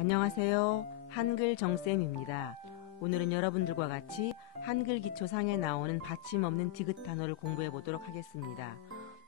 안녕하세요. 한글 정쌤입니다. 오늘은 여러분들과 같이 한글 기초상에 나오는 받침 없는 디귿 단어를 공부해 보도록 하겠습니다.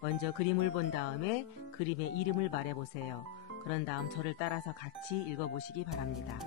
먼저 그림을 본 다음에 그림의 이름을 말해 보세요. 그런 다음 저를 따라서 같이 읽어 보시기 바랍니다.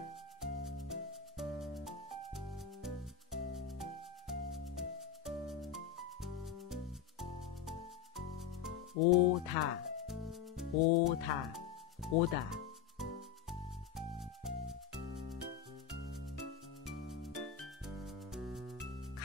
오다, 오다, 오다.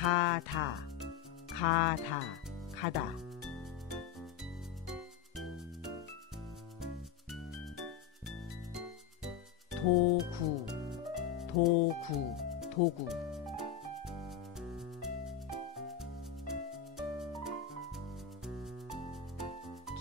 가다, 가다, 가다. 도구, 도구, 도구.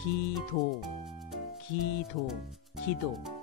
기도, 기도, 기도.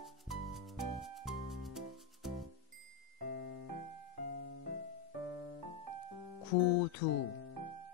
구두,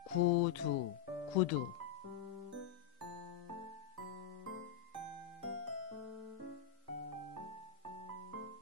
구두, 구두.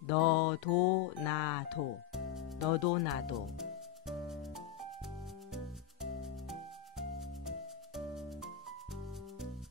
너도 나도, 너도 나도.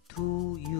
두유,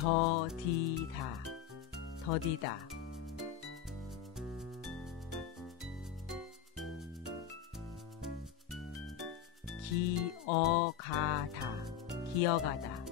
더디다, 더디다. 기어가다, 기어가다.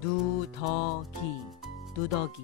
누더기, 누더기.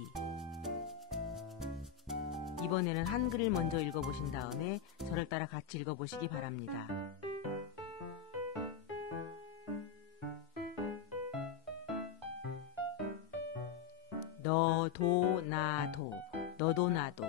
이번에는 한글을 먼저 읽어보신 다음에 저를 따라 같이 읽어보시기 바랍니다. 너도 나도, 너도 나도.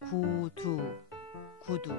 구두, 구두.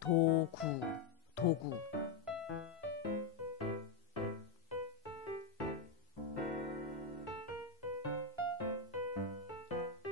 도구, 도구.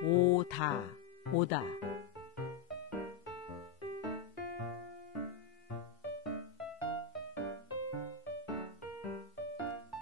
오다, 오다.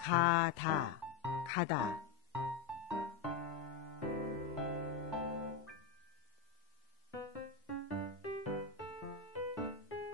가다, 가다.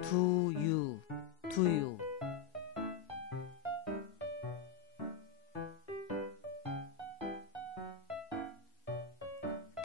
두유, 두유.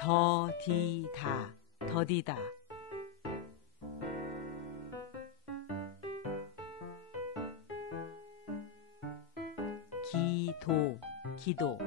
더디다, 더디다. 기도, 기도.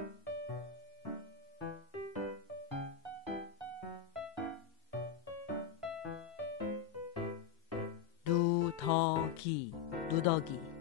누더기, 누더기.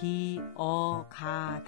기어가다,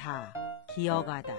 기어가다.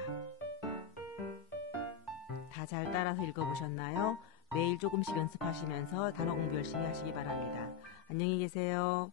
다 잘 따라서 읽어보셨나요? 매일 조금씩 연습하시면서 단어 공부 열심히 하시기 바랍니다. 안녕히 계세요.